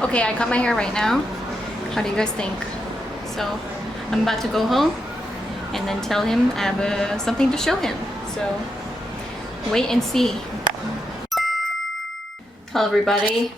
Okay, I cut my hair right now. How do you guys think? So I'm about to go home and then tell him I have uh, something to show him. So wait and see. Hello, everybody.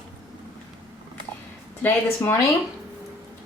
Today, this morning,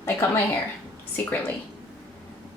I cut my hair secretly.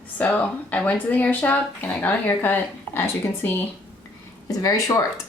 So I went to the hair shop and I got a haircut. As you can see, it's very short.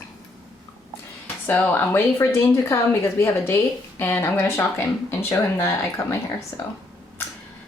So I'm waiting for Dean to come because we have a date and I'm gonna shock him and show him that I cut my hair. So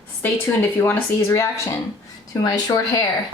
stay tuned if you want to see his reaction to my short hair.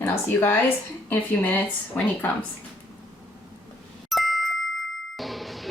And I'll see you guys in a few minutes when he comes.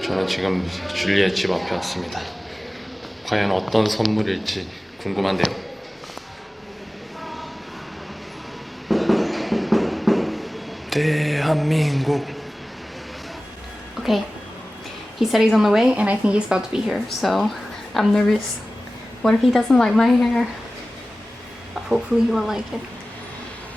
저는 지금 줄리의 집 앞에 왔습니다. 과연 어떤 선물일지 궁금한데요. 대한민국 Okay. He said he's on the way and I think he's about to be here. So I'm nervous. What if he doesn't like my hair? Hopefully he will like it.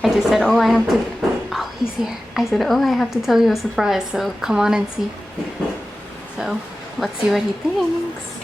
I just said, oh, I have to. Oh, he's here. I said, oh, I have to tell you a surprise. So come on and see. So let's see what he thinks.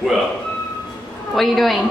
뭐야? What are you doing?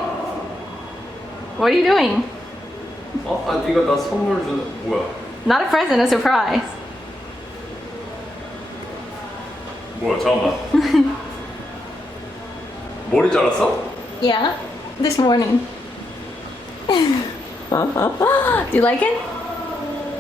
What are you doing? 어? 아 네가 나 선물 주는 뭐야? Not a present, a surprise. 뭐야 잠깐만 머리 잘랐어? Yeah, this morning. Do you like it?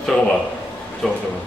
잠깐만 잠깐만 잠깐만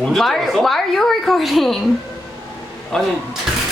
언제 Why, 잘랐어? why are you recording? 아니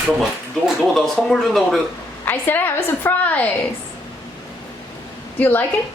잠깐만 너 너 나 선물 준다고 그래 I said I have a surprise. Do you like it?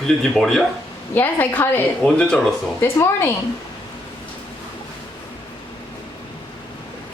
그게 네 머리야? Yes, I cut it 언제 잘랐어? this morning.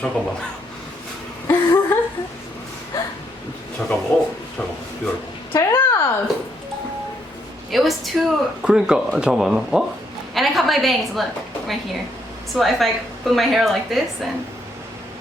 잠깐만 잠깐만 어? 잠깐만 기다려봐 Turn it off. It was too. 그러니까 잠깐만 어? And I cut my bangs. Look, right here. So if I put my hair like this, then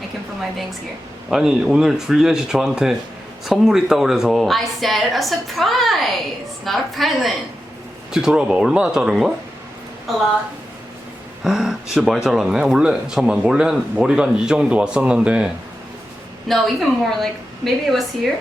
I can put my bangs here. 아니 오늘 줄리엣이 저한테 선물 있다고 그래서 I said a surprise, not a present. 뒤 돌아봐 얼마나 자른 거야? A lot. 진짜 많이 잘랐네 원래 잠깐만 원래 한 머리가 한 이 정도 왔었는데 No, even more. Like maybe it was here.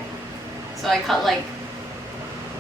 So I cut like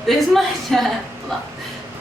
this much.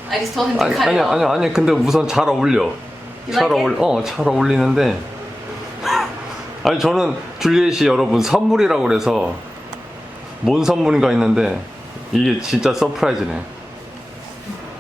I just told him to 아니 cut 아니 it off. 아니 아니 근데 우선 잘 어울려 You 잘 like 어울 it? 어잘 어울리는데 아니 저는 줄리엣이 여러분 선물이라고 그래서 뭔 선물인가 했는데 이게 진짜 서프라이즈네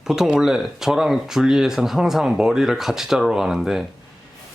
보통 원래 저랑 줄리엣은 항상 머리를 같이 자르러 가는데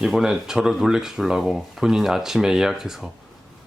이번에 저를 놀래켜 주려고 본인이 아침에 예약해서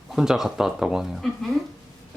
혼자 갔다 왔다고 하네요. It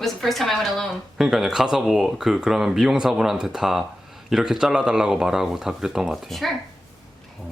was the first time I went alone. 그러니까 이제 가서 뭐 그 그러면 미용사분한테 다 이렇게 잘라달라고 말하고 다 그랬던 것 같아요. Sure.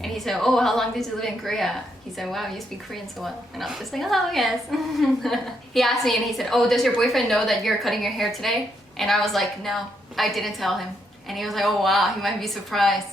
And he said, "Oh, how long did you live in Korea?" He said, "Wow, you speak Korean so well." And I was just like, "Oh, yes." he asked me, and he said, "Oh, does your boyfriend know that you're cutting your hair today?" And I was like, "No, I didn't tell him." And he was like, "Oh, wow, he might be surprised."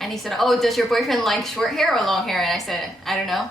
And he said, "Oh, does your boyfriend like short hair or long hair?" And I said, "I don't know."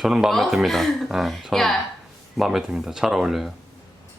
저는 마음에 어? 듭니다. 네, 저는 yeah. 마음에 듭니다. 잘 어울려요.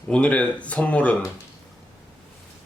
오늘의 선물은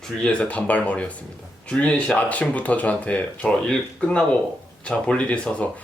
줄리엣의 단발머리였습니다. 줄리엣이 아침부터 저한테 저 일 끝나고 제가 볼 일이 있어서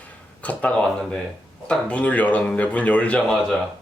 갔다가 왔는데 딱 문을 열었는데 문 열자마자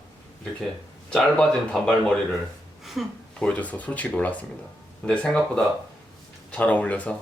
이렇게 짧아진 단발머리를 보여줘서 솔직히 놀랐습니다. 근데 생각보다 잘 어울려서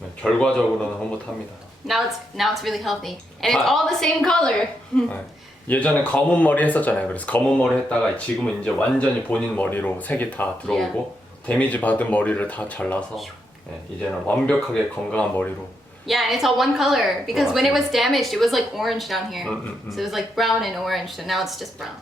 네, 결과적으로는 흐뭇합니다. Now it's now it's really healthy, and it's Ah. all the same color. 네. 예전에 검은 머리 했었잖아요. 그래서 검은 머리 했다가 지금은 이제 완전히 본인 머리로 색이 다 들어오고 데미지 받은 머리를 다 잘라서 네, 이제는 완벽하게 건강한 머리로 Yeah, and it's all one color because when it was damaged, it was like orange down here. Mm, mm, mm. So it was like brown and orange, and now it's just brown.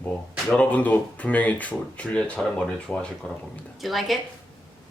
뭐 여러분도 분명히 주, 줄리엣 자른 머리를 좋아하실 거라 봅니다. Do you like it?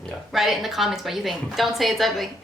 야. Write it in the comments what you think. Don't say it's ugly.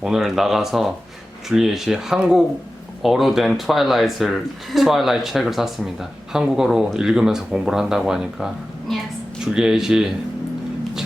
오늘 나가서 줄리엣이 한국어로 된 트와일라이트를 트와일라이트 책을 샀습니다. 한국어로 읽으면서 공부를 한다고 하니까 yes. 줄리엣이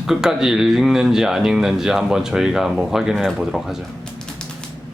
끝까지 읽는지 안 읽는지 한번 저희가 한번 확인해 보도록 하죠.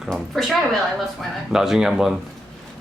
그럼 For sure I will. I love Twilight. 나중에 한번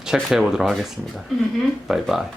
체크해 보도록 하겠습니다. 바이바이.